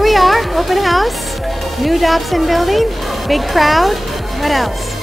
Here we are, open house, new Dobson building, big crowd. What else?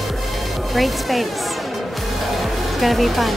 Great space. It's going to be fun.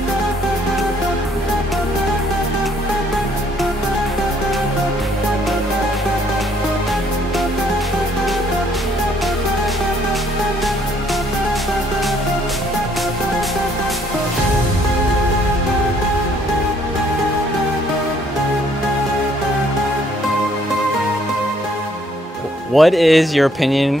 What is your opinion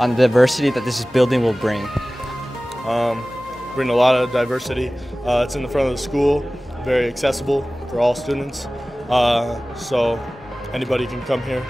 on the diversity that this building will bring? Um, bring a lot of diversity. Uh, it's in the front of the school, very accessible for all students. Uh, so anybody can come here,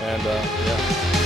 and uh, yeah.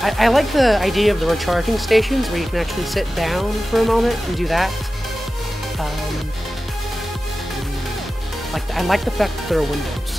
I, I, like the idea of the recharging stations where you can actually sit down for a moment and do that. Um, like I like the fact that there are windows.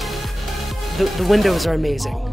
The, the windows are amazing.